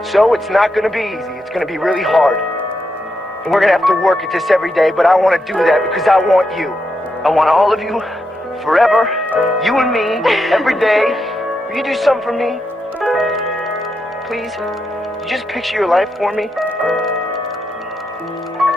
So it's not gonna be easy. It's gonna be really hard. And we're gonna have to work at this every day, but I wanna do that because I want you. I want all of you, forever, you and me, every day. Will you do something for me? Please? You just picture your life for me?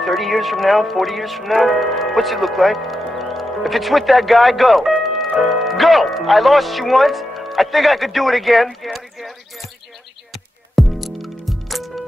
30 years from now, 40 years from now? What's it look like? If it's with that guy, go. Go! I lost you once. I think I could do it again. Thank you.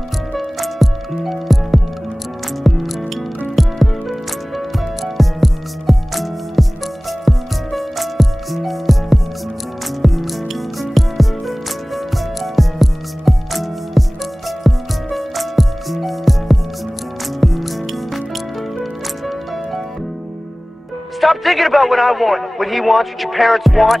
Stop thinking about what I want, what he wants, what your parents want.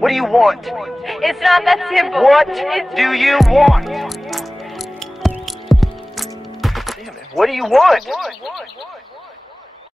What do you want? It's not that simple. What It's- do you want? Damn it, what do you want?